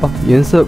哦，颜色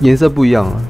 颜色不一样啊。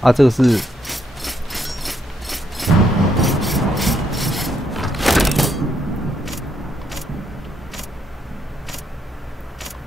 啊，这个是。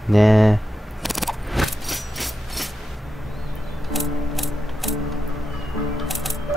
呢？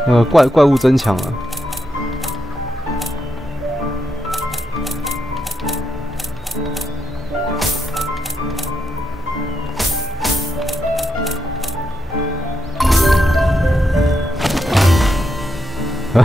呃，怪怪物增强了。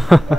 哈 哈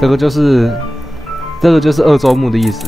这个就是，这个就是二周目的意思。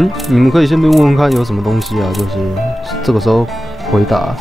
嗯，你们可以先去问问看有什么东西啊，就是这个时候回答。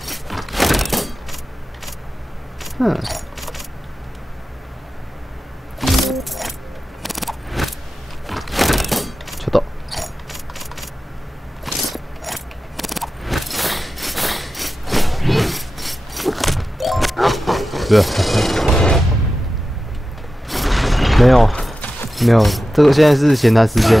这个现在是闲谈时间，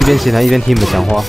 一边闲谈一边听你们讲话。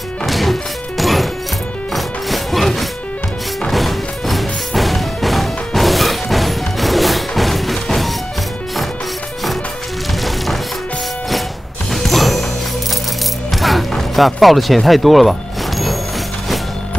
啊，爆的钱也太多了吧！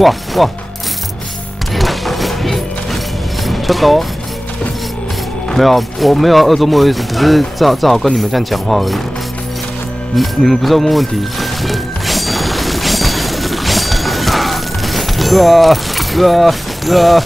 哇哇，出刀。没有，我没有恶作梦的意思，只是正好正好跟你们这样讲话而已。你你们不是要问问题？啊啊啊！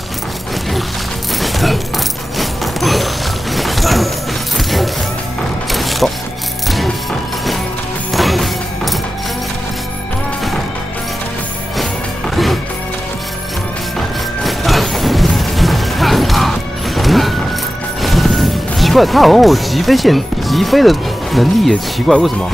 奇怪，他好像有疾飞线、疾飞的能力也奇怪，为什么？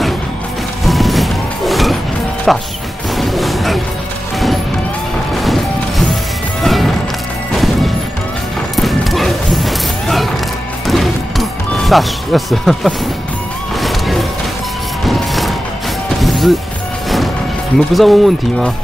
大师，大师要死！不是，你们不是要问问题吗？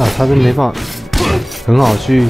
啊他是没办法很好去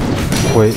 回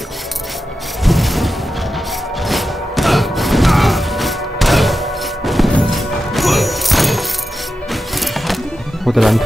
我的蓝图，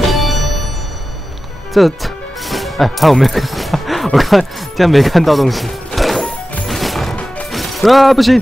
这哎，还有没有？我看竟然没看到东西啊！不行。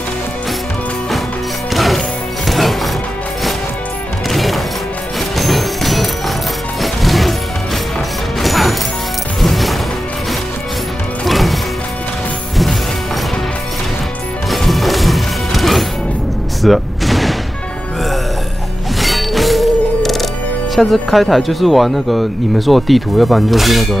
下次开台就是玩那个你们说的地图，要不然就是那个，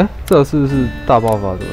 哎，这是不是大爆发的？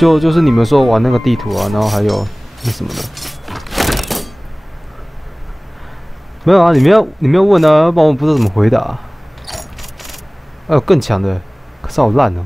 就就就是你们说玩那个地图啊，然后还有那什么的，没有啊？你们要你们要问啊，要不然我不知道怎么回答。还有更强的，可是好烂哦，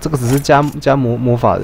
这个只是加加魔魔法的。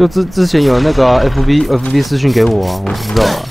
就之之前有那个 F B F B 私讯给我啊，我不知道啊。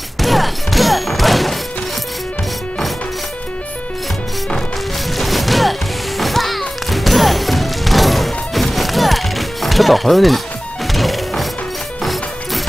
这岛好像有点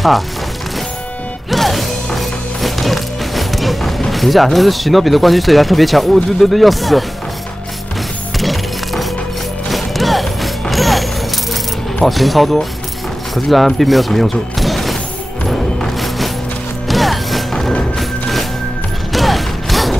啊！等一下，那是许诺比的关系，所以他特别强。哦，对对对，要死！哦，钱超多。可是然而并没有什么用处。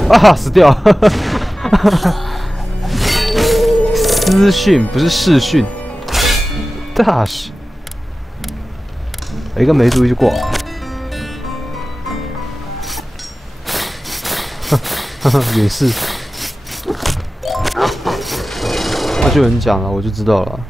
啊死掉。哈哈哈哈私讯不是视讯。大事一个没注意就过。了哈哈也是。那就有人讲了我就知道了。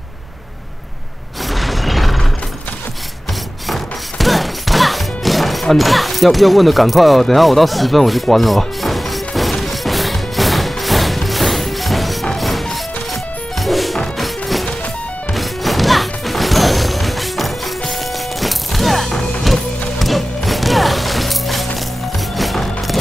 啊，你要要问的赶快哦，等下我到十分我就关了。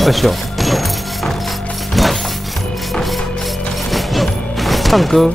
二秀。唱歌，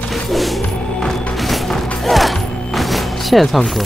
现在唱歌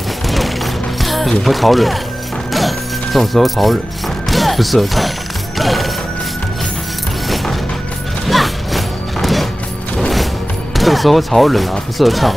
不行，会吵人。这种时候超人，不适合唱。这个时候超冷啊，不适合唱。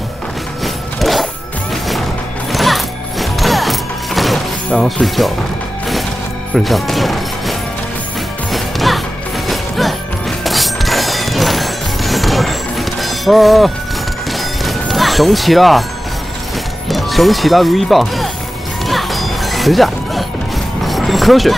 然后睡觉，不能这样。啊！雄起啦！雄起啦！如意棒！等一下，不科学！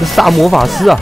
这是大魔法师啊！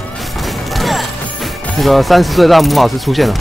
那个三十岁大魔法师出现了！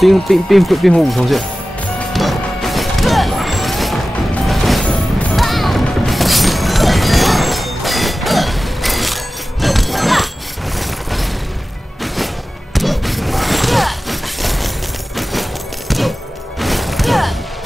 冰冰冰冰火五重剑！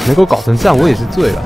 能够搞成这样，我也是醉了。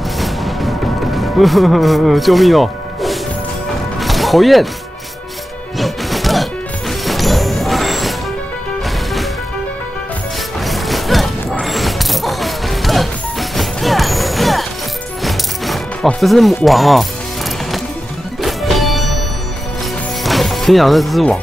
救命哦！火焰！哦，这是网啊！天讲的这是网。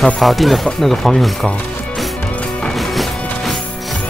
他爬定的防那个防御很高。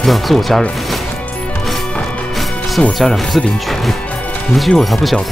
没有，是我家人，是我家人，不是邻居。邻居我才不晓得。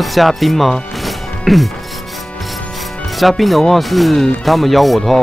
说加兵吗？嘉宾的话是他们邀我的话，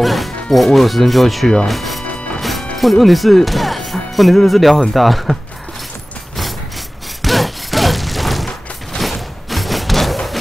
我我有时间就会去啊。问问题是，问题真的是聊很大。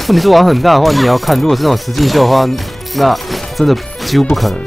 问题是玩很大的话，你要看，如果是那种实境秀的话，那真的几乎不可能。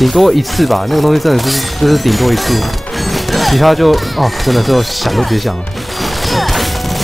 顶多一次吧，那个东西真的是就是顶多一次，其他就哦，真的是想都别想了。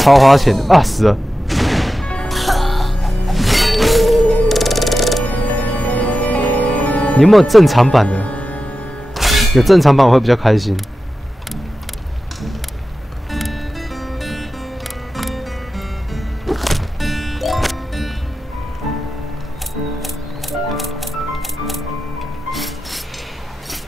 超花钱的啊！死了！你有没有正常版的？有正常版我会比较开心。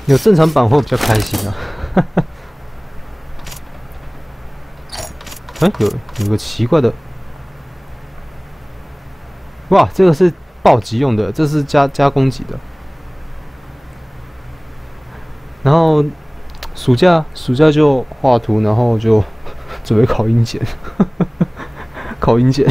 有正常版会比较开心啊！哎，有有个奇怪的，哇，这个是暴击用的，这是加加攻击的。然后暑假暑假就画图，然后就 准备考英检，考英检。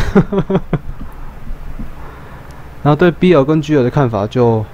然后对 B 尔跟 G 尔的看法，就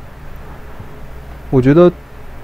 我觉得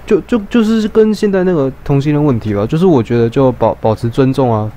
就就就是跟现在那个同性恋问题吧，就是我觉得就保保持尊重啊。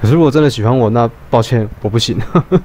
可是如果真的喜欢我，那抱歉，我不行。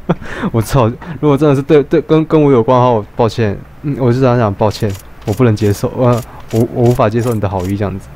我操！如果真的是对对跟跟我有关的话，抱歉，嗯，我是这样讲，抱歉，我不能接受，我我我无法接受你的好意这样子。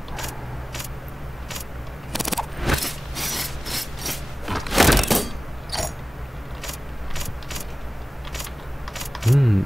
嗯，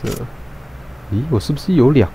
这，咦，我是不是有两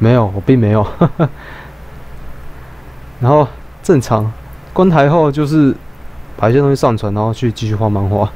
没有，我并没有。然后正常关台后就是把一些东西上传，然后去继续画漫画。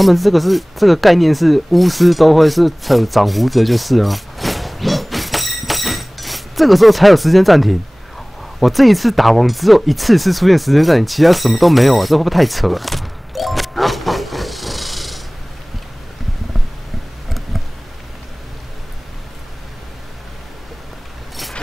他们这个是这个概念是巫师都会是长长胡子就是啊，这个时候才有时间暂停。我这一次打王只有一次是出现时间暂停，其他什么都没有啊，这会不会太扯了？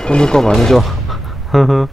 工作够完那就，呵呵。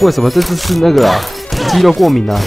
为什么这次是那个啊？肌肉过敏啊？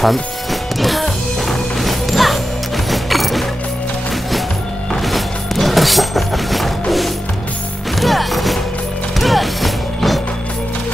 弹！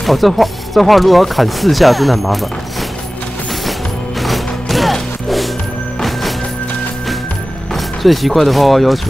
哦，这话这话如果要砍四下，真的很麻烦。最奇怪的画画要求，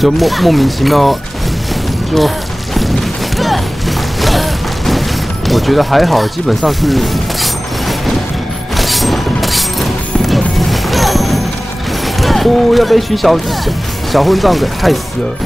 就莫莫名其妙，就。我觉得还好，基本上是，哦，要被一群小小小混账给害死了，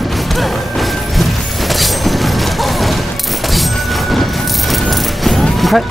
你看。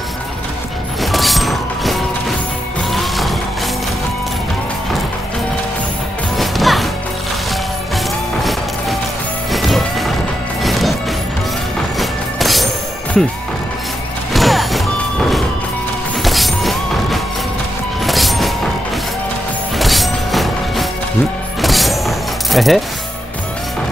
嘿嘿，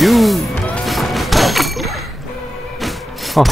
哟，哦，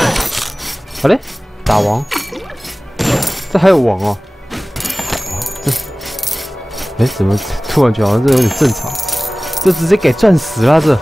好嘞，打王，这还有王哦，这，哎，怎么突然觉得好像这有点正常？这直接给钻石了这。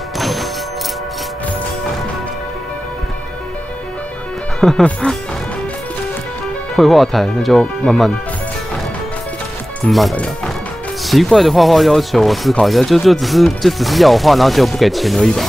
绘画台，那就慢慢慢慢来呀。奇怪的画画要求，我思考一下，就就只是就只是要我画，然后结果不给钱而已吧。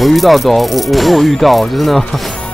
我遇到的哦，我我我有遇到，就是那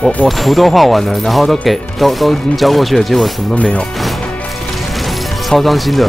我我图都画完了，然后都给都都已经交过去了，结果什么都没有，超伤心的。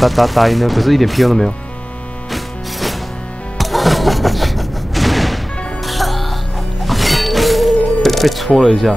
打打打打赢了，可是一点屁用都没有。被被戳了一下。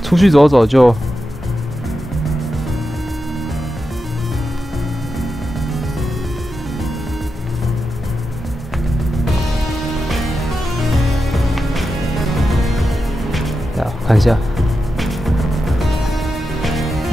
出去走走就。看一下，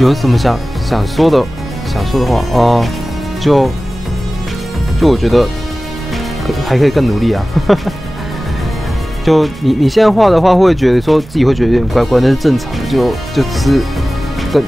有什么想想说的、想说的话哦？就就我觉得可还可以更努力啊！就你你现在画的话，会觉得说自己会觉得有点怪怪，那是正常的。就就只是更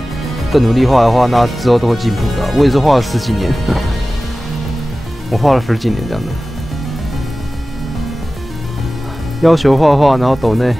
更努力画的话，那之后都会进步的。我也是画了十几年，我画了十几年这样的，要求画画，然后抖内。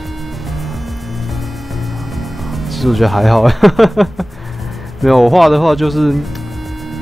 其实我觉得还好，没有我画的话，就是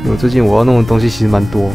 我最近我要弄的东西其实蛮多。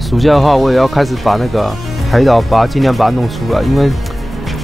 暑假的话，我也要开始把那个海岛，把它尽量把它弄出来。因为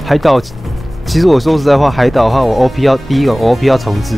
海岛，其实我说实在话，海岛的话，我 OP 要第一个 OP 要重置，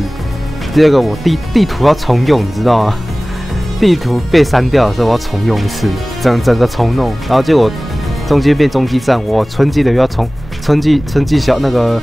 第二个我地地图要重用，你知道吗？地图被删掉的时候，我要重用一次，整整个重弄，然后结果中间变中继站，我春季的又要重。春季春季小那个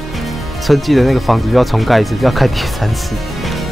春季的那个房子就要重盖一次，要盖第三次。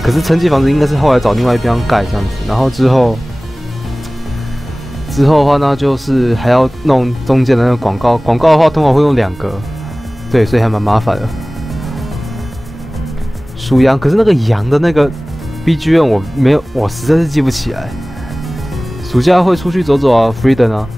可是春季房子应该是后来找另外一边盖这样子，然后之后之后的话，那就是还要弄中间的那个广告。广告的话，通常会用两个，对，所以还蛮麻烦的。属羊，可是那个羊的那个 BGM 我没有，我实在是记不起来。暑假会出去走走啊，Freedom 啊。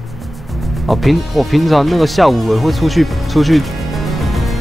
哦，平我平常那个下午我会出去出去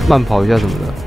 慢跑一下什么的。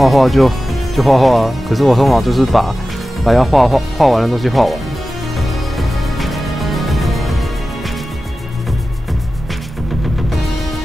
画画就就画画，可是我通常就是把把要画画画完的东西画完。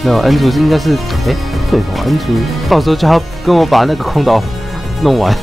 没有，N 组是应该是，哎，对哦恩主到时候叫他跟我把那个空岛 弄完。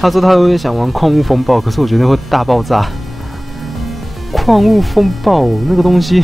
他说他有点想玩矿物风暴，可是我觉得会大爆炸。矿物风暴那个东西，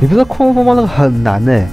你不知道矿物风暴那个很难呢，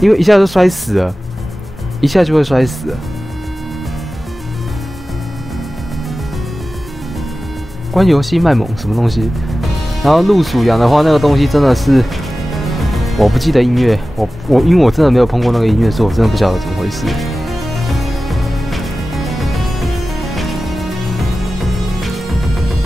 因为一下就摔死了，一下就会摔死。关游戏卖萌什么东西？然后鹿鼠羊的话，那个东西真的是。我不记得音乐，我我因为我真的没有碰过那个音乐，所以我真的不晓得怎么回事。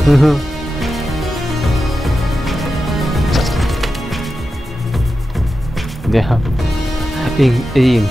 哼哼，你好，in in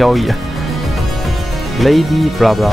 kill kill 呀，lady blah blah，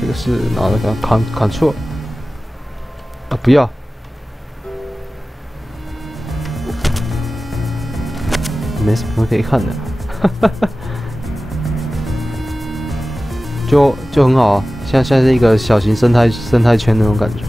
这个是哪个？Con control？不要，没什么可以看的，哈哈哈就就很好啊，像像是一个小型生态生态圈那种感觉，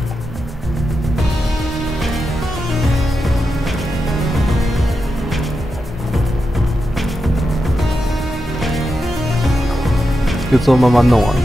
就这么慢慢弄啊，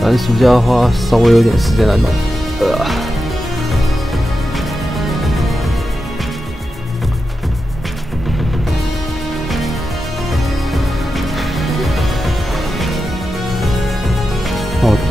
反正暑假的话稍微有点时间来弄，呃。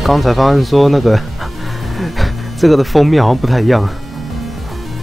刚才发现说那个 这个的封面好像不太一样，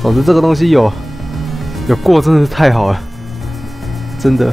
总之这个东西有有过真的是太好了，真的。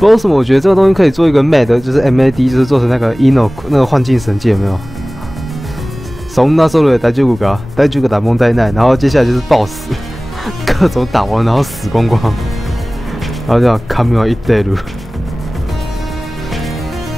不知道为什么，我觉得这个东西可以做一个 MAD，就是 MAD，就是做成那个 INO 那个幻境神剑，有没有？从那时候的带这个，带这个打蒙灾难，然后接下来就是暴死 各种打完然后死光光，然后叫 come on 一代路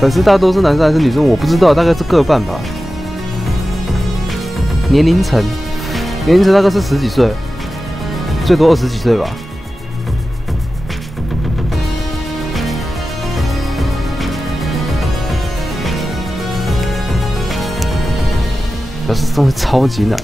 粉丝大多是男生还是女生？我不知道，大概是各半吧。年龄层，年龄层大概是十几岁，最多二十几岁吧。可是东西超级难，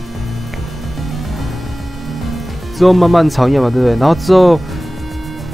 之后慢慢尝验嘛，对不对？然后之后，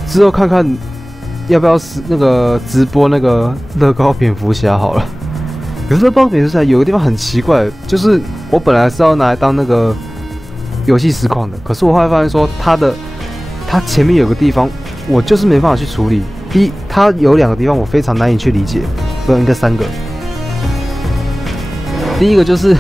之后看看。要不要是那个直播那个乐高蝙蝠侠好了？可是乐高蝙蝠侠有个地方很奇怪，就是我本来是要拿来当那个游戏实况的，可是我后来发现说它的它前面有个地方我就是没办法去处理。一，它有两个地方我非常难以去理解，不，应该三个。第一个就是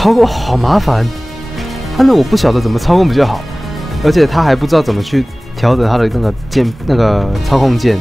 操控好麻烦，他那我不晓得怎么操控比较好，而且他还不知道怎么去。调整它的那个键，那个操控键，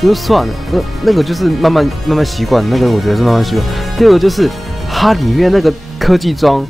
就算了，那那个就是慢慢慢慢习惯，那个我觉得是慢慢习惯。第二个就是它里面那个科技装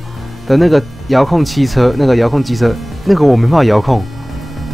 的那个遥控汽车，那个遥控机车，那个我没办法遥控，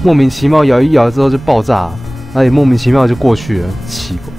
莫名其妙摇一摇之后就爆炸，那也莫名其妙就过去了，奇怪。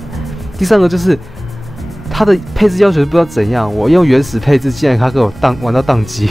第三个就是它的配置要求不知道怎样，我用原始配置，竟然它给我宕玩到宕机。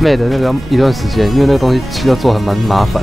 卖的那个一段时间，因为那个东西其实要做还蛮麻烦。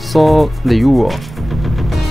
收礼物哦，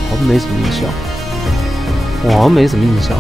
好像没什么印象，我好像没什么印象。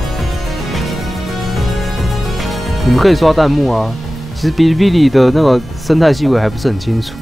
你们可以刷弹幕啊。其实哔哩哔哩的那个生态细微还不是很清楚，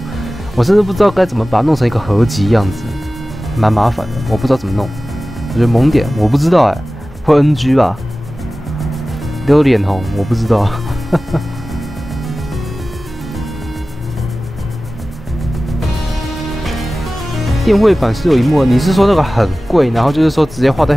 我甚至不知道该怎么把它弄成一个合集样子，蛮麻烦的。我不知道怎么弄，我觉得萌点我不知道哎，会 NG 吧？丢脸哦，我不知道。电绘板是有一幕，你是说那个很贵，然后就是说直接画在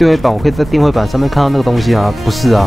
电绘板，我可以在定位板上面看到那个东西啊？不是啊，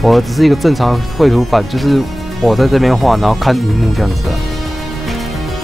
我只是一个正常绘图板，就是我在这边画，然后看荧幕这样子啊。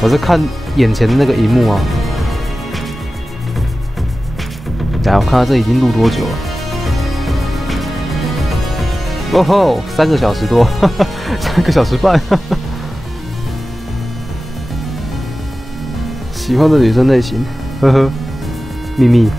我是看眼前的那个荧幕啊。来，我看看这已经录多久了？哦吼，三个小时多，三个小时半。喜欢的女生类型，呵呵，秘密。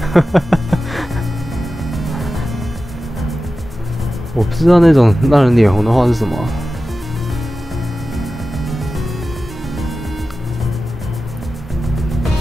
我不知道那种让人脸红的话是什么。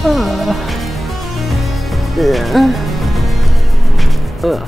啊，呃，呃，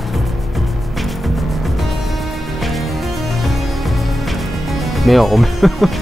没有，我们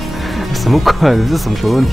什么鬼？这是什么鬼问题？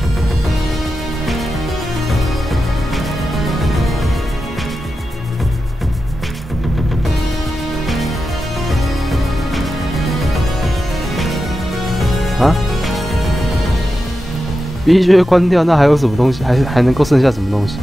！BGM 关掉，那还有什么东西？还还能够剩下什么东西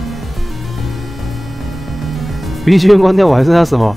？BGM 关掉，我还剩下什么？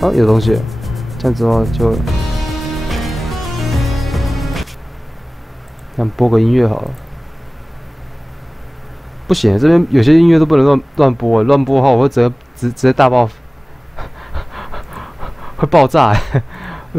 啊，有东西，这样之后就，这样播个音乐好了。不行，这边有些音乐都不能乱乱播，乱播的话我会直接直直接大爆，会爆炸，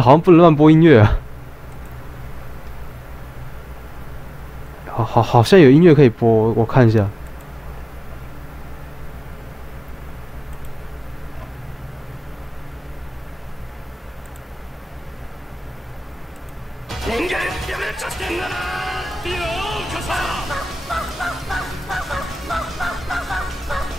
好像不能乱播音乐啊。好好好像有音乐可以播，我看一下。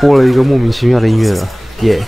播了一个莫名其妙的音乐了，耶！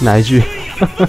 哪一句？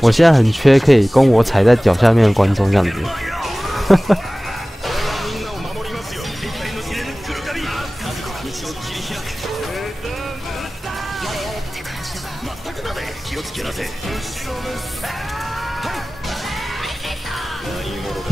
我现在很缺可以供我踩在脚下面的观众，这样子。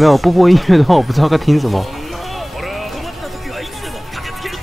没有不播音乐的话，我不知道该听什么。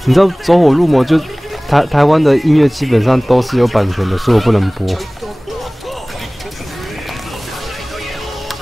你知道走火入魔就台台湾的音乐基本上都是有版权的，所以我不能播。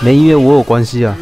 没音乐我有关系啊。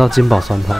到金宝酸痛。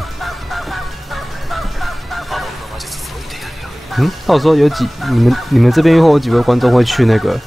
嗯，到时候有几你们你们这边会有几位观众会去那个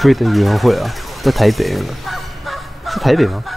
Free 的委员会啊？在台北那个，是台北吗？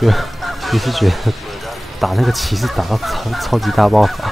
对，你是觉得打那个骑士打到超超级大爆发？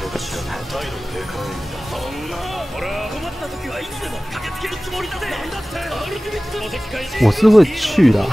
我是会去的，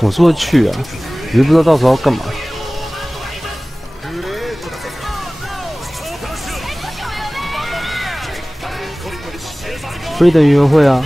我是会去啊，只是不知道到时候要干嘛。飞的音乐会啊。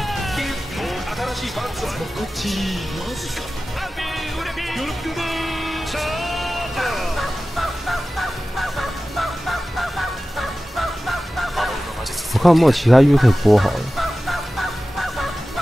看有没有其他音乐可以播好了，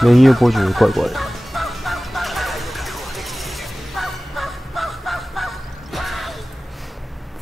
没音乐播觉得怪怪的。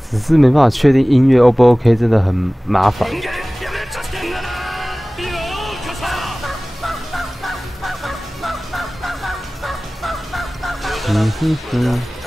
只是没办法确定音乐 O 不 OK，真的很麻烦。嗯哼哼。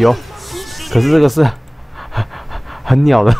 有，可是这个是很鸟的。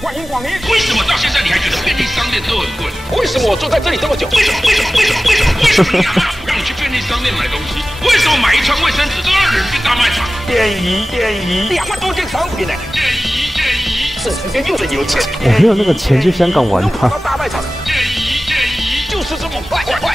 欢迎光临。为什么到现在你还觉得便利商店都很贵？为什么？我坐在这里这么？久？为什么？为什么？为什么？为什么？为什么？让你去便利商店买东西？为什么？买一串卫生纸都要人去大卖场？便宜便宜，两万多件商品呢！便宜便宜，是时间又得有钱。我没有那个钱去香港玩啊。大卖场，便宜便宜，就是这么？快快快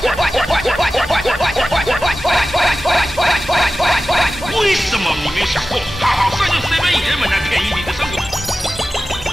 为什么你没想过好好善用 C 杯爷们来便宜你的生活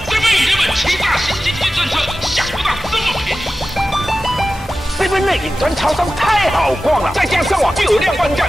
？CV 爷们？七大新经济政策，想不到这么便宜。seven 内隐端超商太好逛了，再加上网就有量半价。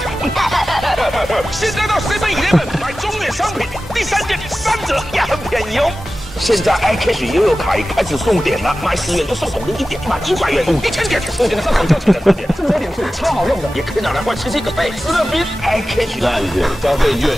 现在到 seven eleven 买中远商品，第三件三折也很便宜哦。现在 iCash 悠游卡也开始送点了，买十元就送红利一点，买一百元一千点，送点的上好就停了，这么多点数超好用的，也可以拿来换吃鸡、可贝、斯乐冰、iCash 烂券、消费券。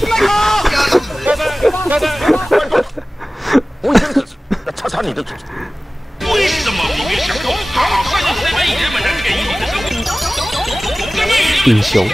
拜拜拜拜，卫生纸。擦擦你的嘴！为什么你别想过好好善用 C 杯爷们能便宜你的生活？英雄。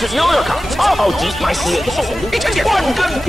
iCash 悠悠卡超好集，买十元送一千点，万根！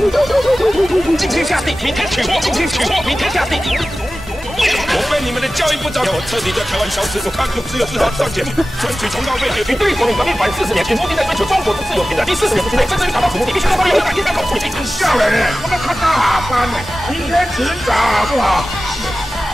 今天下地，明天取货，今天取货，明天下地。我被你们的教育不着，我彻底在台湾消失。我看不只有自豪赚钱，争取重高位置。你对国民革命反四十年，目的在追求中国的自由平等。第四十年之内，真正达到此目的，必须要发力，勇敢，勇敢搞出一份笑脸。我们看大班呢，明天迟早不好。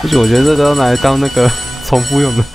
不是，我觉得这个拿来当那个 重复用的。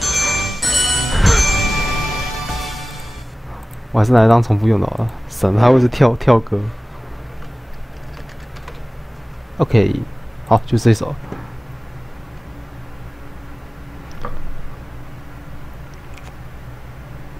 我还是拿来当重复用的好了，省得它会是跳跳歌。OK，好，就这首。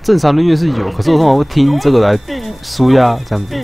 正常的音乐是有，可是我通常会听这个来舒压，这样子。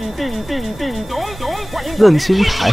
认清牌。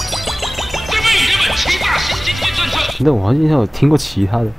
那我好像有听过其他的。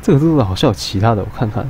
这个是不是好像有其他的？我看看。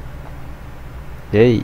耶。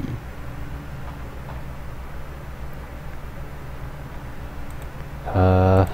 呃。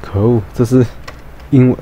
可恶，这是英文。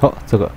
好，这个，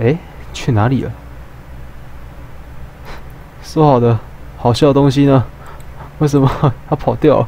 哎，去哪里了？说好的好笑的东西呢？为什么它跑掉？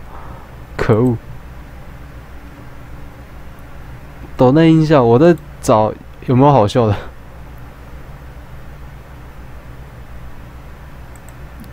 可恶！抖那音效，我在找有没有好笑的。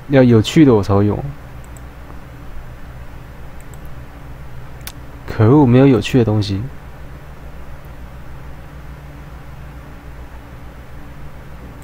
要有趣的我才会用。可恶，没有有趣的东西。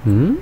嗯？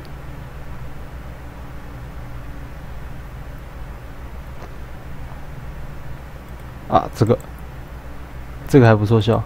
啊，这个，这个还不错笑。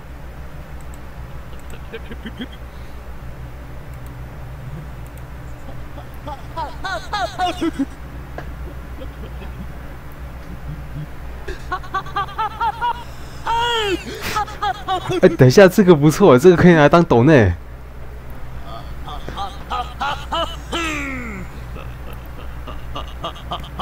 哎，等一下，这个不错，这个可以拿来当斗内。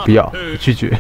不要拒绝。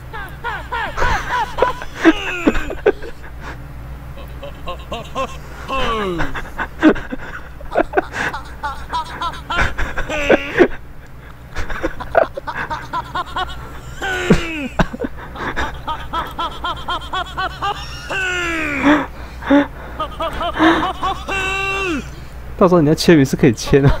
到时候你要签名是可以签的。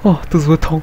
哦，肚子会痛。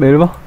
哎，没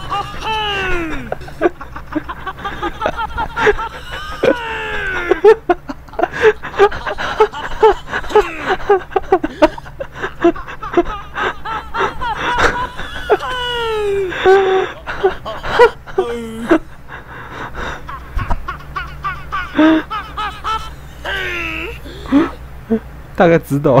在直抖，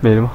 没了吗？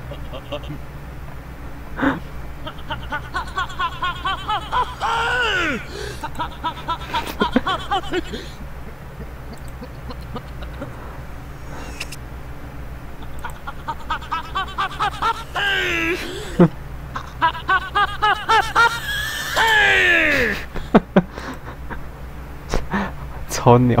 超鸟，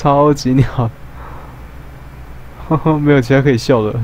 超级鸟，没有其他可以笑的，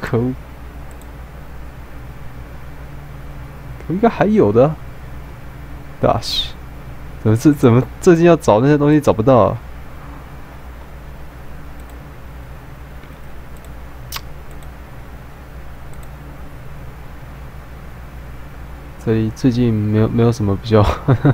可恶！应该还有的，大西，怎么这怎么最近要找那些东西找不到？啊？这里最近没有没有什么比较，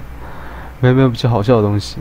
没有没有比较好笑的东西。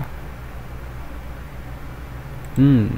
嗯，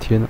天哪！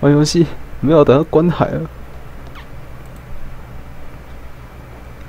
玩游戏没有等到关海了。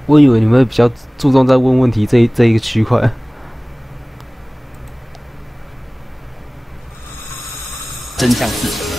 我以为你们比较注重在问问题这一这一个区块。真相是什么？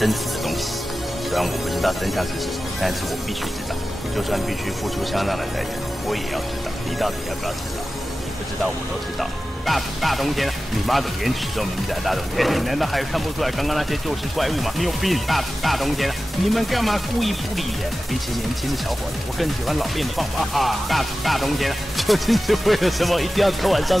真实的东西。虽然我不知道真相是什么，但是我必须知道。就算必须付出相当的代价，我也要知道。你到底要不要知道？你不知道，我都知道。大大冬天，你妈怎么连取这种名字？大冬天，你难道还看不出来刚刚那些就是怪物吗？你有病！大大冬天，你们干嘛故意不理人？比起年轻的小伙子，我更喜欢老练的方法。啊！大大冬天，究竟是为了什么？一定要在晚上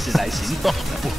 起来行动？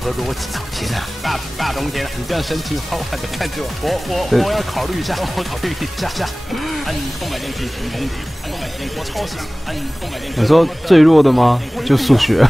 不合逻辑！天啊！大大冬天，你这样深情缓缓的看着我，我我我要考虑一下，我考虑一下。下。按购买电进行攻击，按购买电我超强，按购买电。你说最弱的吗？就数学，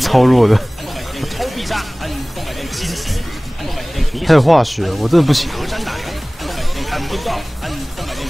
超弱的。还有化学，我真的不行。看不到，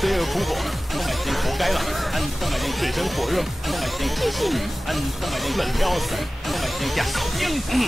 飞蛾扑火，活该了。水深火热，冷飘散，怎么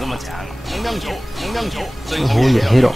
那么强？能量球，能量球，我也黑了。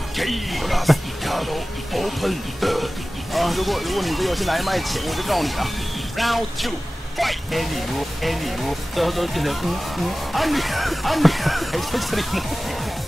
啊，如果如果你这游戏来卖钱，我就告你了。Round two。快！安利屋，安利屋，最后都变成呜呜安利安利，还在这里吗？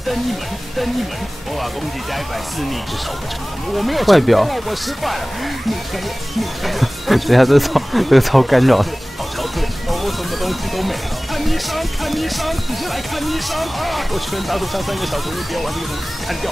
登一门，登一门，我把攻击加一百四，你至少不成功。我没有外表，我失败了。你看，你看，等下这超这个超干扰的。好憔悴，我什么东西都没了。看你伤，看你伤，你是来看你伤啊！我拳打手上三个小时，你不要玩这个东西，砍掉。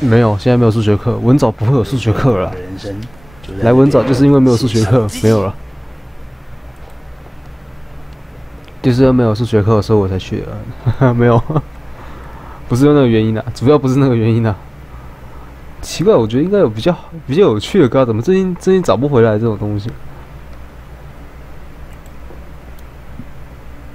没有，现在没有数学课，文藻不会有数学课了。来文藻就是因为没有数学课，没有了。就是没有数学课的时候我才去的，没有，不是因为那个原因的，主要不是那个原因的。奇怪，我觉得应该有比较比较有趣的歌，怎么最近最近找不回来这种东西？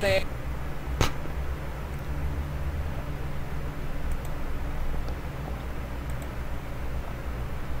对。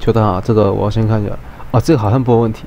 久等啊，这个我要先看一下，啊，这个好像不问题。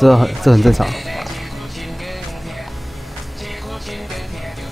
这很这很正常。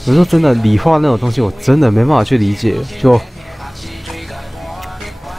我说真的理化那种东西，我真的没办法去理解。就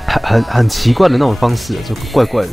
很很很奇怪的那种方式，就怪怪的。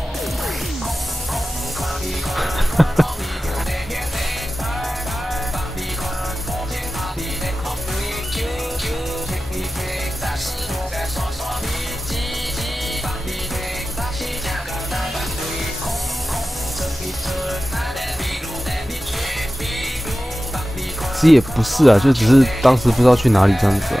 其实也不是啊，就只是当时不知道去哪里这样子啊。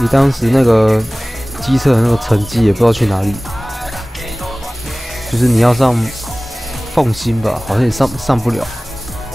你当时那个机测的那个成绩也不知道去哪里，就是你要上凤新吧，好像也上上不了。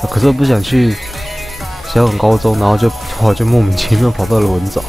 可是我不想去小港高中，然后就后来就莫名其妙跑到了文藻。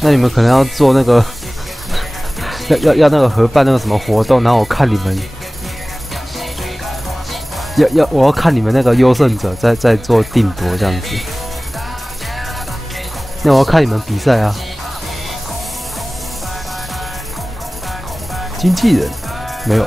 那你们可能要做那个，要要要那个合办那个什么活动，然后我看你们。要要，我要看你们那个优胜者在在做定夺这样子。那我要看你们比赛啊。经纪人没有，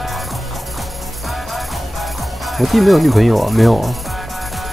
我弟没有女朋友啊，没有啊，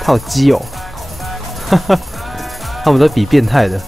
他有基友，哈哈，他们在比变态的。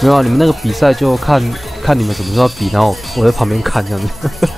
没有啊，你们那个比赛就看。看你们什么时候比，然后我在旁边看这样子。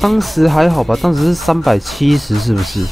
当时还好吧，当时是三百七十，是不是？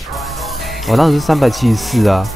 我当时三百七十四啊。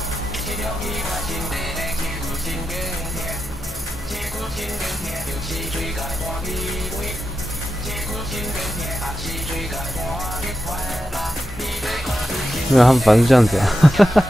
他们反正这样子啊。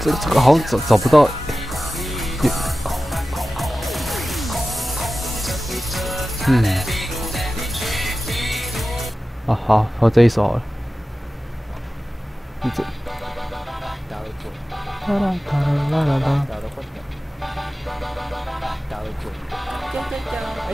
这这个好像找找不到。嗯。啊，好，好这一首好了。这。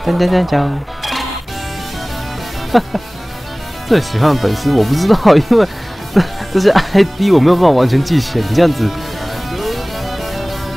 讲讲讲讲，哈哈，最喜欢的粉丝我不知道，因为这 这些 ID 我没有办法完全记起来。你这样子，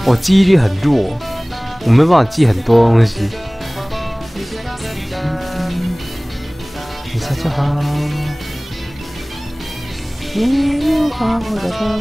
我记忆力很弱，我没办法记很多东西。你下就好。你有花，我的花，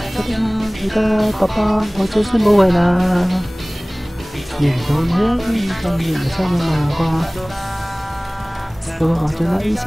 你的宝宝，我就是不为难。你懂得一张脸上的浪花，多好就那一下。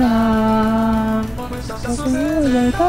我是为了他，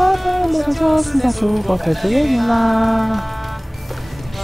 我就说是他说话太随便啦。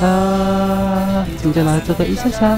啊，就在那这个一下下，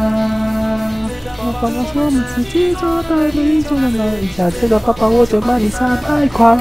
我爸爸说我们自己做的，你就那么一下，这个爸爸我就买你三百块。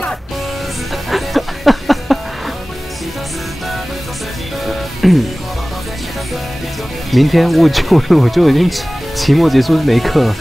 明天我就我就已经期末结束没课了。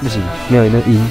不行，没有那音。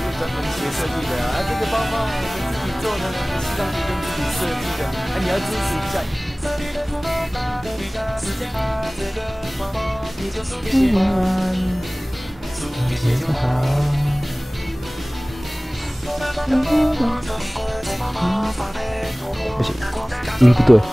不行，音不对。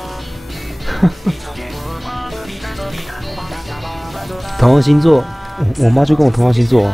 同样星座，我我妈就跟我同样星座。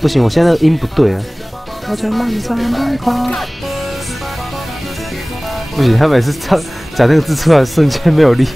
不行，我现在音不对啊。不行，他每次唱讲那个字出来瞬间没有力，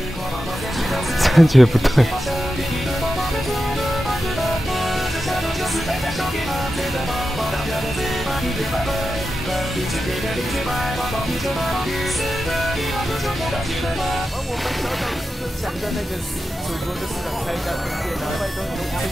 感觉不对。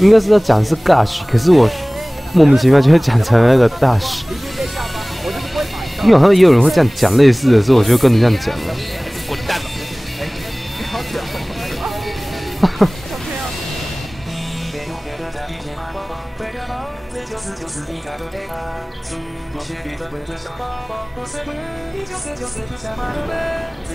应该是要讲是 Gush，可是我莫名其妙就会讲成那个 Dash。因为好像也有人会这样讲类似的，所以我就跟着这样讲了。滚蛋吧！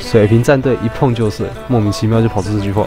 水平战队一碰就碎，莫名其妙就跑出这句话。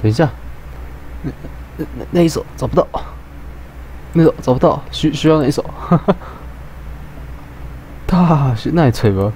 等一下，那那那一首找不到，那首找不到，需需要哪一首？大是那一吹吧？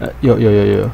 呃，有有有有。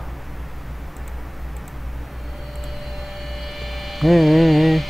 哎哎哎！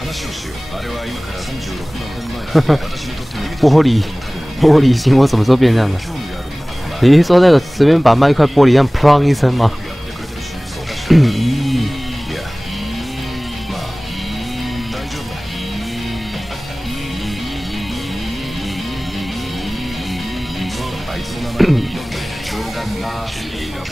玻璃，玻璃心，我什么时候变这样的？你是说那个随便把一块玻璃一样砰一声吗？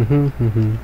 嗯哼嗯哼。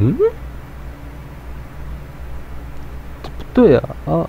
嗯？不对啊啊！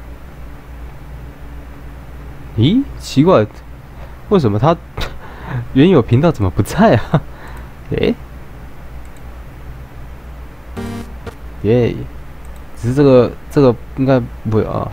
咦，奇怪，为什么他？原有频道怎么不在啊？诶，耶，只是这个这个应该不会啊。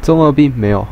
中二病没有，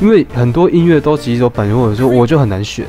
因为很多音乐都其实有版权，或者说我就很难选。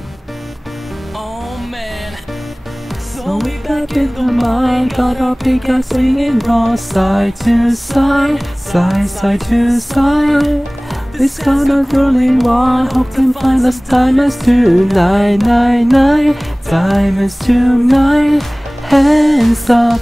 Mind Got a pickaxe swinging from side to side Side, side to side. This kind of rolling wild Hope to find us diamonds tonight, night, night Diamonds tonight. Hands up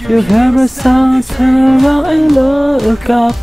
You hear a sound Turn around and look up.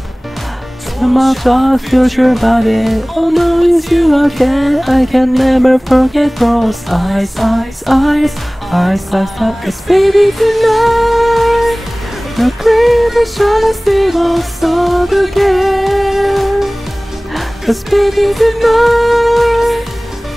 So much of future body. Oh no, it's you again. I can never forget those eyes, eyes, eyes Eyes, eyes, eyes baby tonight. The greatest honesty was all again. Cause baby tonight.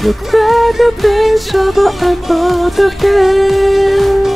You grab your big shovel and both again.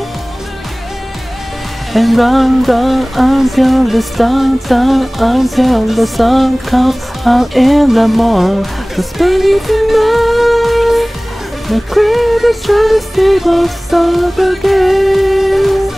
And run, run until the sun down, until the sun comes out in the morning. Cause baby tonight, the greatest travesty will start again.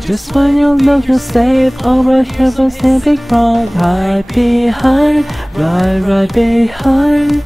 Just when you look you're safe, over here was standing wrong, right behind, right, right behind.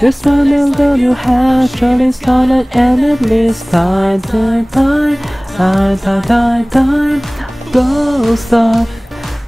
This one that you have surely started and at least time, time, time time, time, time, time blows up.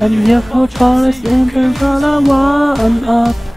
I'm here for Charles in control of one up.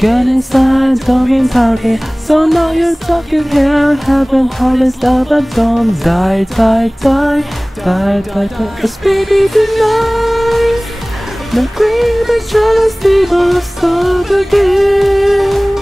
Get inside, talking party, So now you're talking here, heaven, heaven, stop and don't die, die, die, die, die, die. Cause baby tonight, the green and jealousy will start again.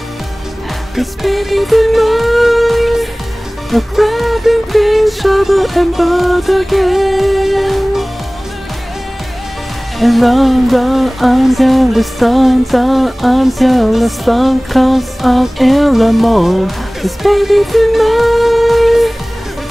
Cause baby tonight, the grabbing green shovel and bird again And run, run until the sun's down, until the sun comes up in the morning. Cause baby tonight,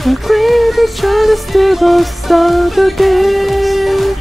the greatest trying to steal the start again.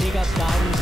Dig up diamonds,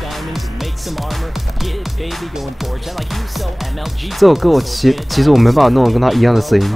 diamonds, make some armor. Yeah, baby, going forge. I like you so MLG. 这首歌我其其实我没办法弄得跟他一样的声音，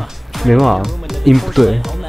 没办法，音不对。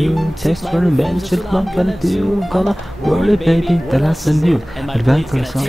you text for the bench and I'm gonna do gonna worry baby The last send you adventure song.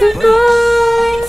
tonight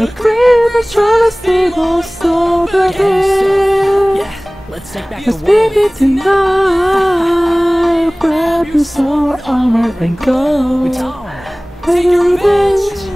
the crib is trying to stable sober here Let's baby tonight grab your sword armor and go. Take your revenge.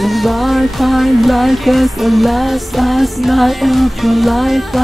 Embark my life as the last last night of your life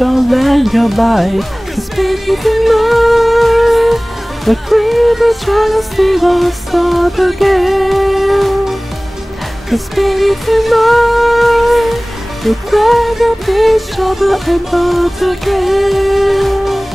Shall lend your life Cause baby tonight The creep is trying to steal us up again. Cause baby tonight You grab your big shovel and bolt again.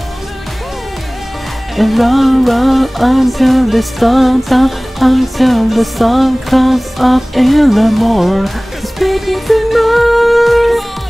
And run, run until the sun down Until the sun comes up in the morning Cause baby tonight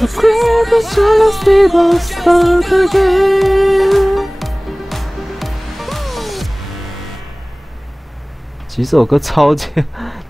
其实这首歌超级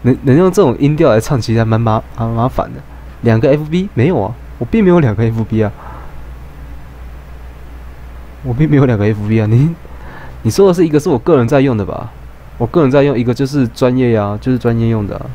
能能用这种音调来唱，其实还蛮麻蛮麻烦的。两个 FB 没有啊，我并没有两个 FB 啊，我并没有两个 FB 啊。你你说的是一个是我个人在用的吧？我个人在用，一个就是专业呀、就是专业用的、啊。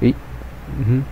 诶，嗯哼，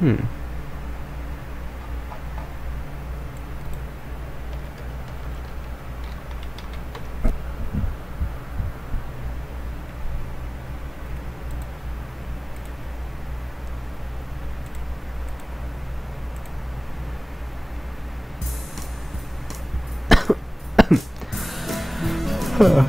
嗯。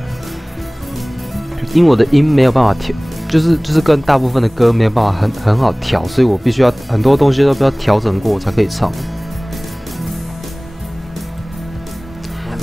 因为我的音没有办法调，就是就是跟大部分的歌没有办法很很好调，所以我必须要很多东西都必要调整过我才可以唱。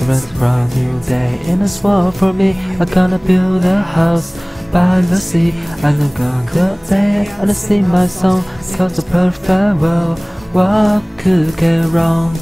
Rest around new day in this world for me. I gonna build a house by the sea. I'm gonna day and sing my song. Cause the perfect world, what could go wrong?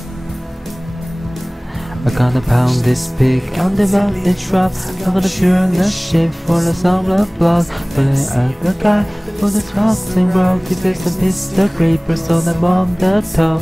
I'm gonna pound this pig on the mountain trap. I'm gonna turn the ship for the sound of. But I'm the guy for the crossing road. This is a Mr. Creeper, so I'm on the toe.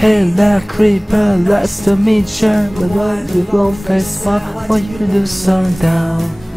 Hey, that creeper, that's meet meature. But why you won't face what for you to do sundown?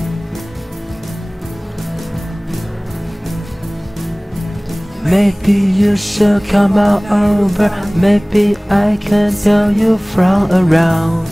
Maybe you should come out over. Maybe I can tell you from around.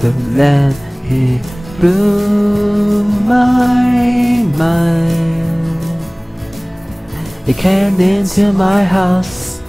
The land he blew my mind. It came into my house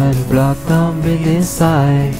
and on me inside.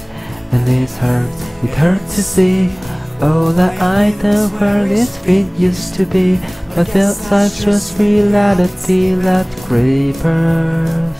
And it hurt, it hurt to see all the items where this feet used to be. I felt such just reality that creepers.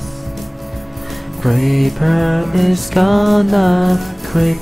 Creeper is gonna creep.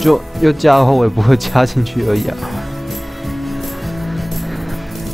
就又加后尾不会加进去而已啊。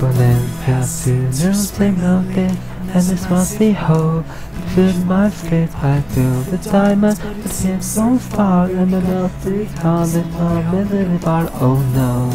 But then past two years they melted and this must be whole. Feel my feet, I feel the diamond, but it's so far and the melted heart is not living apart. Oh no.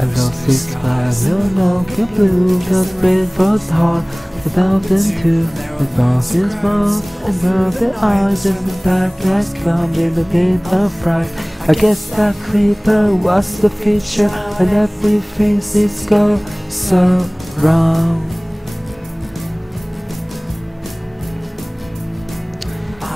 I lost this sky, no, no, keep blue, just breathe for the heart. The mountain too, the mountain's mouth, and now the eyes in the dark lights come in the gate of fright. I guess that creeper was the future and everything is go so wrong.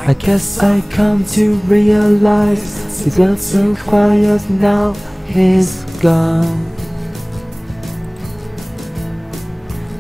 I guess I come to realize he got so quiet now he's gone.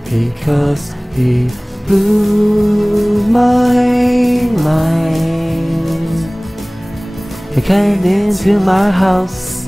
Because he blew my mind. He came into my house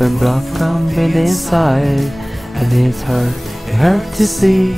and blood coming inside, and it hurt, it hurt to see.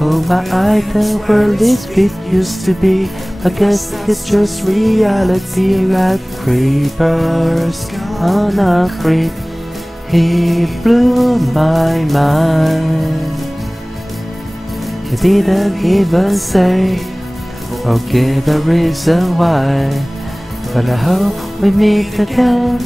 Oh, my item where this bit used to be. I guess it's just reality like creepers on a creep. He blew my mind. He didn't even say or give a reason why. But I hope we meet again.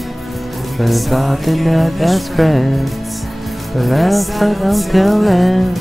But God and not as friends. But else until then.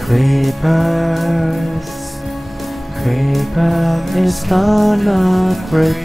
Creepers. Creeper is gonna creep.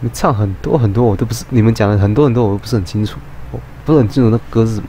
你唱很多很多，我都不是你们讲的很多很多，我都不是很清楚，我不是很清楚那歌是什么，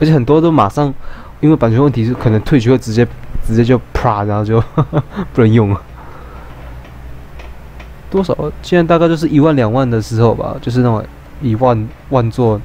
而且很多都马上因为版权问题，是可能退学会直接直接就啪，然后就 不能用了。多少？现在大概就是一万两万的时候吧，就是那种一万万座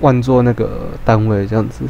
万座那个单位这样子。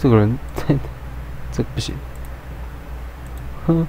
这个人，这个不行。哼。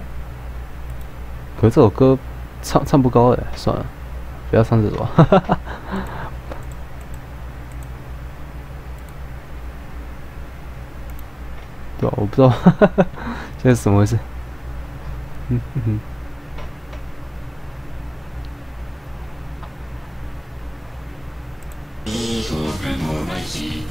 可是这首歌唱唱不高哎，算了，不要唱这首。对吧？我不知道，这是怎么回事？嗯嗯。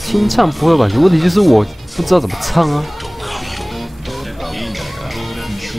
清唱不会版权，问题就是我不知道怎么唱啊。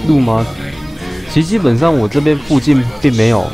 录吗？其实基本上我这边附近并没有，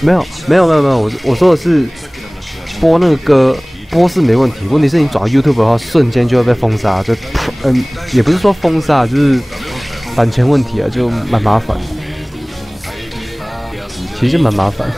没有，没有，没有，没有。我我说的是播那个歌，播是没问题。问题是你转到 YouTube 的话，瞬间就会被封杀，就 嗯，也不是说封杀，就是版权问题啊，就蛮麻烦。其实蛮麻烦。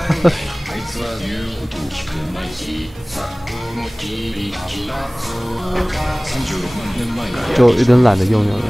就有点懒得用用了。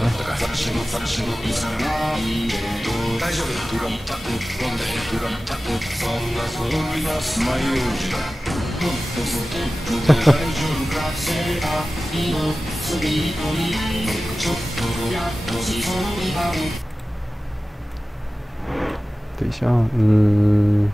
等一下，嗯，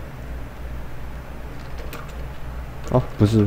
哦，不是。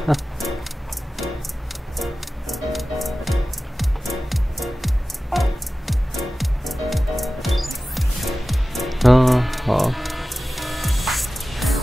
嗯，好。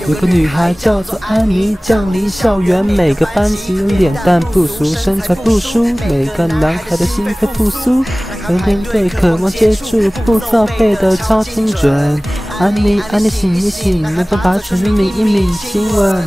有个女孩叫做安妮，降临校园，每个班级脸蛋不俗，身材不输，每个男孩的心肺复苏，每天对渴望接触，不造背的超精准。安妮，安妮醒一醒，没办法全是你一米亲吻。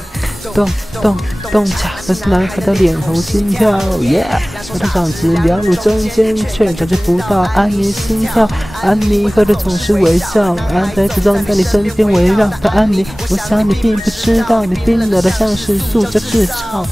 动动动恰，那是男孩的脸红心跳，Yeah，我的嗓子两乳中间，却感觉不到安妮心跳。安妮喝着总是微笑，安在始终在你身边围绕的安妮，我想你并不知道，你冰冷的像是塑胶制造。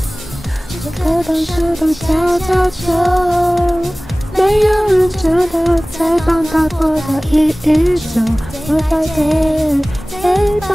我当时都悄悄走，没有人觉得采访打破的一种，我在黑黑白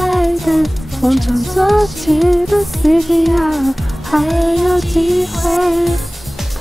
的。风筝做起的 CPR，还有机会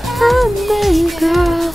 看你 girl，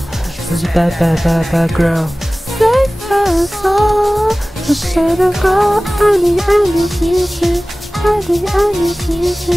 这是 bad bad bad bad girl。Save us all，是谁的歌？爱你爱你继续，爱你爱你继续，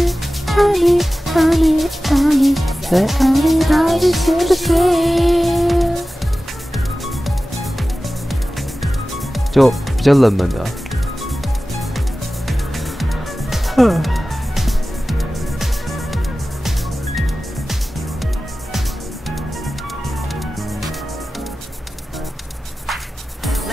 爱你爱你爱你，再爱你到底是不是？就比较冷门的、啊。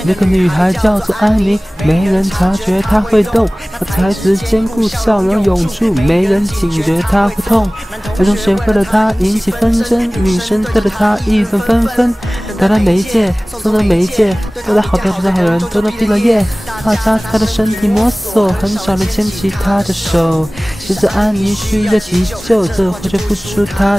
那个女孩叫做安妮，没人察觉她会动，她才子坚固，笑容永驻，没人警觉她会痛。儿童学会了她引起纷争，女生对着她议论纷纷。得了媒介，做了媒介，得了好多好多好人，都能毕了业。画家她的身体摸索，很少人牵起她的手。其实安妮需要急救，这话却不出她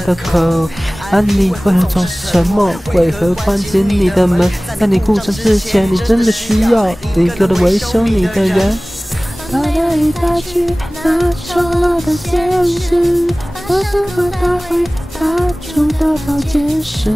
的口。安妮为何总是沉默？为何关紧你的门？在你故障之前，你真的需要一个人维修你的人。他的一大句，那丑陋的现实，我怎么他会他中的保健室？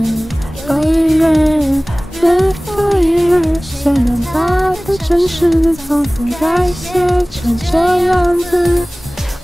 有一人，日复一日，谁能把的真实重复改写成这样子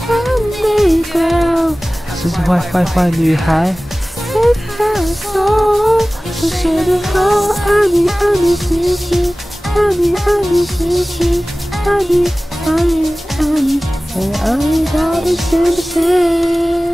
？Honey girl，是坏坏坏女孩。so，是谁的歌？爱你爱你继续，爱你爱你继续，爱你爱你爱你，再爱你到底行不行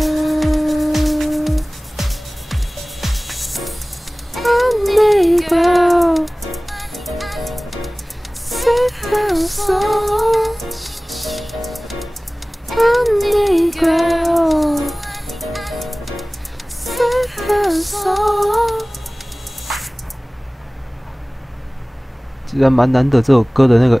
蛮难得，这首歌的那个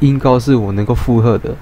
音高是我能够负荷的。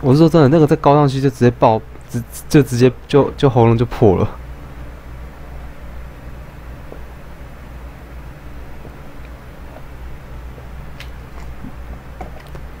我是说真的，那个再高上去就直接爆，直就直接就就喉咙就破了。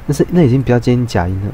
那是那已经比较接近假音了。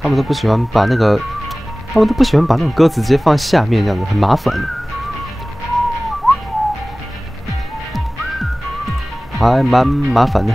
他们都不喜欢把那个，他们都不喜欢把那种歌词直接放在下面，这样子很麻烦。还蛮麻烦的。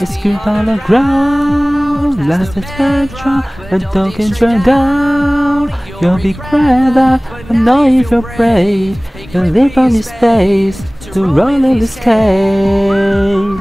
Let's get on the ground, let's take control, and don't get dragged down. You'll be glad that I know if you're brave. You live on this space to run in this cave.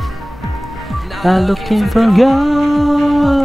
I'm looking for you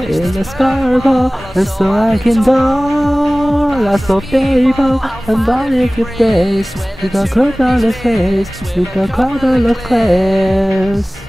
in the sparkle, and so I can do lots so people and body your face. You got clothes on the face, you got clothes on the face.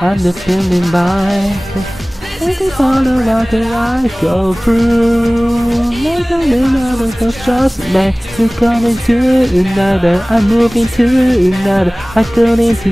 I'm just feeling by. It's all about that I go through. Like a little bit of trust me. You're coming to another. I'm moving to another. I'm going to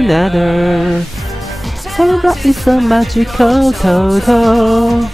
another. Sandra is so magical total.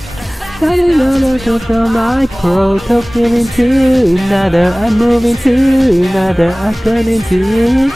Starting over to my micro, talk to another, I'm moving to another, I'm turning to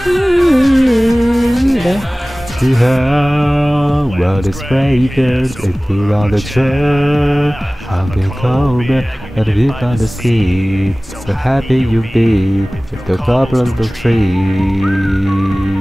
To The world is fragrant, it put on the trail. I'll be cold and live on the sea. So happy you be, if the problems of trees.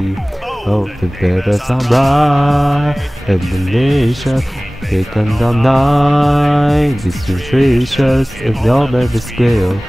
Oh, the better sunrise, and delicious. Taken down night, it's nutritious, and no baby skill.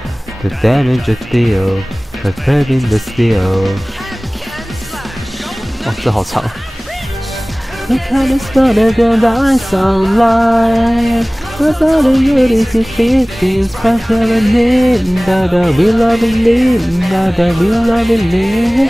The damage is deal, the burden the steel。哦，这好长。The kind is better than the sunlight. What's all the beauty is fifteen, special and neat. That we love it, neat. That we love it, neat.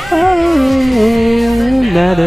That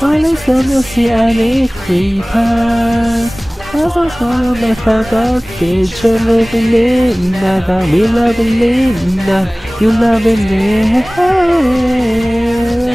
only some will see any creeper. As I saw my father picture living in that we love it, neat. That you love it, neat.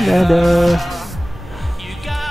That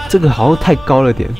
这个好像太高了点。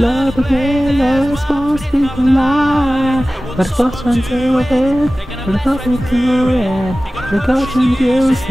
Love again, love supposed to be alive. But the first one to it, but the first one to it. The golden music,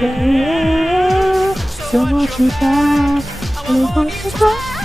yeah. So much you got, so much you got.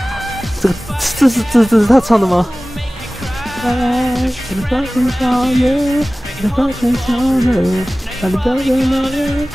这个这是这这是他唱的吗？The first one to you, the first one to you. And the golden music,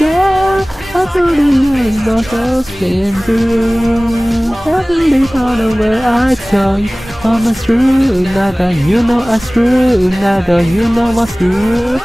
yeah, I Absolutely not just been through. Every part of where I tell I'm as true, neither you know as true, neither you know what's true,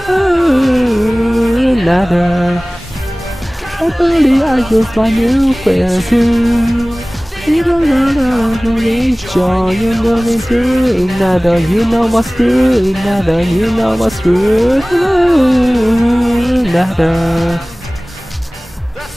neither. I believe I just find new friends too. Even though I don't enjoy you me too. neither you know what's true, neither you know what's true, neither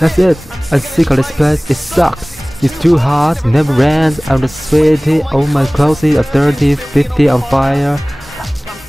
that's it. I this place. It sucks. It's too hot, never ends. I'm sweaty. All my clothes are dirty, 50 on fire.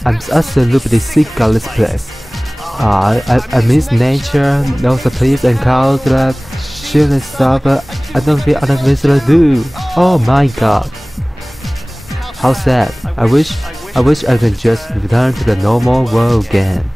I'm absolutely sick of this place. Uh, I, I miss nature, those trees and cows that shoot and stuff. I don't feel visitor do. Oh my god. How sad. I wish I wish I could just return to the normal world again.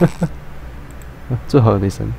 最后那声。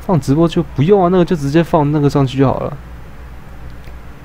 放直播就不用啊，那个就直接放那个上去就好了。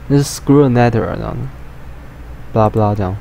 那是 Screw Netter 这样的，巴拉巴拉这样。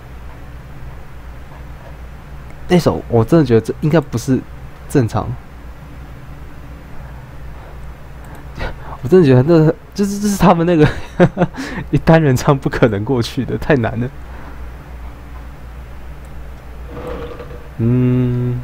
那首我真的觉得这应该不是正常，真的觉得那就是这是他们那个 一单人唱不可能过去的，太难了。嗯。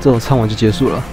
这首唱完就结束了。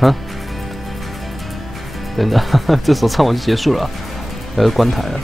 啊？真的，这首唱完就结束了，要关台了。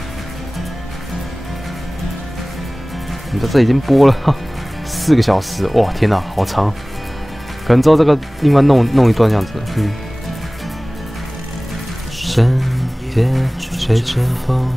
你的这已经播了 四个小时，哇，天哪，好长。可能之后这个另外弄弄一段这样子，嗯。深夜吹着风，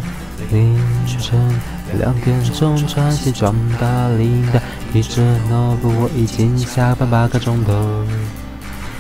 凌晨两点钟穿西装打领带，提着 note，我已经下班八个钟头。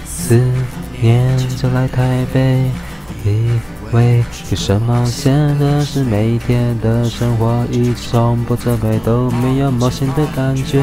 思念就来台北，以为有什么冒险的事，每天的生活一从不责备都没有冒险的感觉。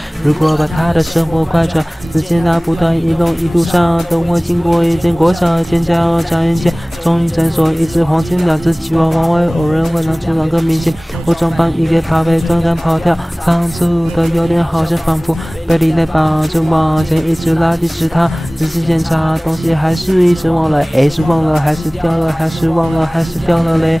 如果把他的生活快转，自己那不断移动一路上，等我经过一间国小，尖叫眨眼间，终于诊所，一只黄金，两只鸡娃往外，偶然会让出两个明星。我装扮一个咖啡，转转跑跳，仓促的有点好像仿佛被力来绑着往前，一直拉低是他，仔细检查东西还是一直忘了，诶，是忘了还是掉了，还是忘了还是掉了嘞？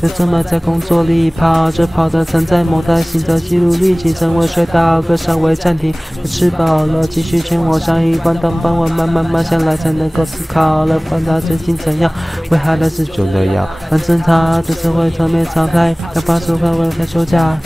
就这么在工作里跑着跑着，曾在某段行车记录里，清晨会睡到个稍微暂停，吃饱了继续前往上一关，当傍晚慢慢慢下来才能够思考了，管他真心怎样，危害的事就那样，反正他这次会侧面常开，要把手快为他休假，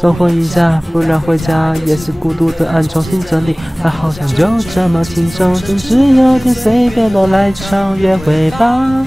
走混一下，不然回家也是孤独的按重新整理，他好像就这么轻松，甚至有点随便的来场约会吧。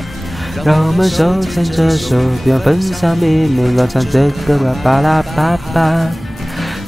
让我们手牵着手，边分享秘密，乱唱这个吧，巴拉巴巴。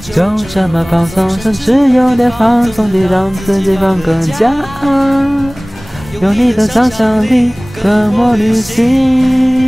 就这么放松，甚至有点放纵地让自己放更假。有你的想象力，跟我旅行。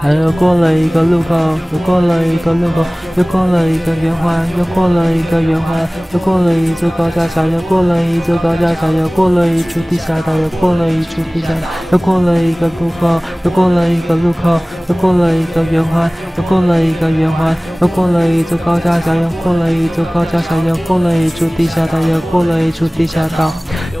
还又过了一个路口，又过了一个路口，又过了一个圆环，又过了一个圆环，又过了一座高架桥，又过了一座高架桥，又过了一处地下道，又过了一处地下道，又过了一个路口，又过了一个路口，又过了一个圆环，又过了一个圆环，又过了一座高架桥，又过了一座高架桥，又过了一处地下道，又过了一处地下道。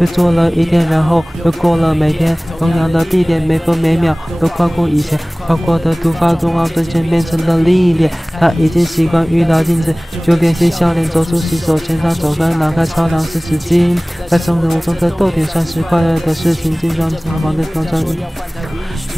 又做了一天，然后又过了每天，同样的地点，每分每秒都跨过以前跨过的的突发状况，瞬间变成了历练。他已经习惯遇到镜子就练习笑脸，走出洗手间，上走开，拿开操场湿纸巾，在生活中的逗点算是快乐的事情，经常常忙的装上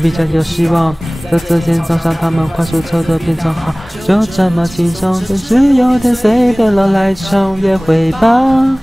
比较有希望。在这天早上，他们快速车的变成好，就这么轻松，甚至有点随便了，来场约会吧。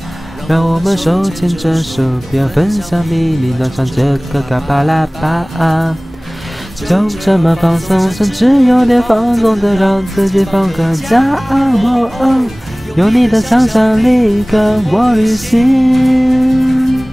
让我们手牵着手，边分享秘密，暖唱着歌，嘎巴拉巴。就这么放松，甚至有点放纵的让自己放个假。有你的想象力跟我旅行。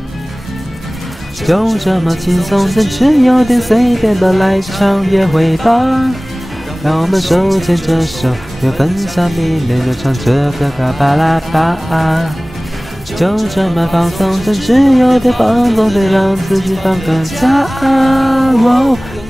就这么轻松，甚至有点随便的来场约会吧。让我们手牵着手，边分享秘密，暖唱着歌，嘎巴拉巴。就这么放松，甚至有点放纵的让自己放个假。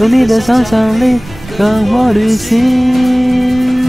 用你的想象力跟我旅行。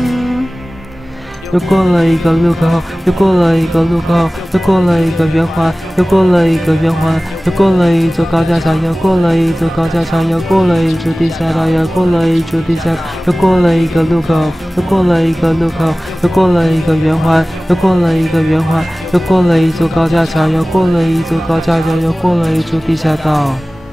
又过了一个路口，又过了一个路口，又过了一个圆环，又过了一个圆环，又过了一座高架桥，又过了一座高架桥，又过了一处地下道，又过了一处地下道，又过了一个路口，又过了一个路口，又过了一个圆环，又过了一个圆环，又过了一座高架桥，又过了一座高架桥，又过了一处地下道。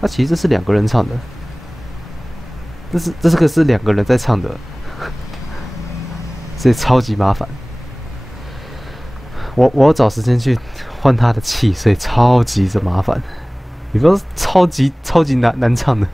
那其实这是两个人唱的。这是这是个是两个人在唱的，所以超级麻烦。我我要找时间去换他的气，所以超级的麻烦。你说超级超级难难唱的，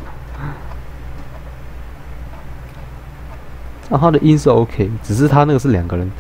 然后他的音是 OK，只是他那个是两个人，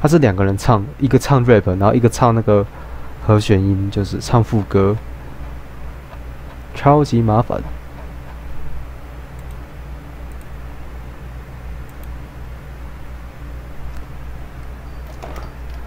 他是两个人唱，一个唱 rap，然后一个唱那个和弦音，就是唱副歌，超级麻烦。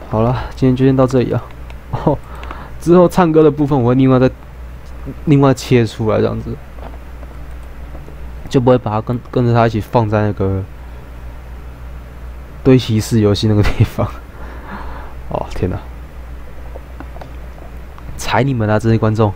好了，今天就先到这里啊。哦，之后唱歌的部分我会另外再另外切出来，这样子就不会把它跟跟着它一起放在那个堆骑士游戏那个地方。哦天哪！踩你们啊，这些观众！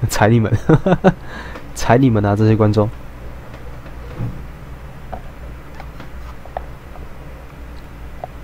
踩你们！踩你们啊，这些观众！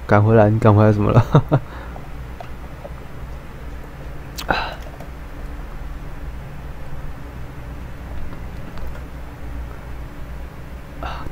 赶回来！你赶回来怎么了？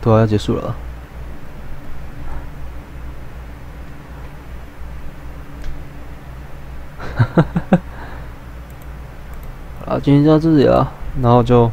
都要结束了。啊，今天就到这里了，然后就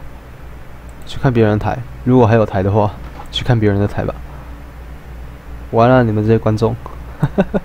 去看别人的台。如果还有台的话，去看别人的台吧。完了，你们这些观众。哈哈哈